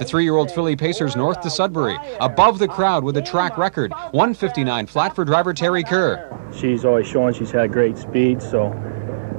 The three-year-old filly pacers north to Sudbury, above the crowd with a track record. 159 flat for driver Terry Kerr. She's always shown she's had great speed, so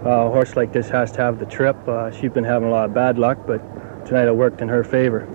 uh, a horse like this has to have the trip. Uh, she's been having a lot of bad luck, but tonight it worked in her favor.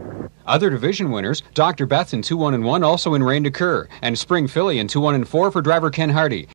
Other division winners, Dr. Beth in 2-1-1, also in rain to Kerr, and Spring Philly in 2-1-4 for driver Ken Hardy.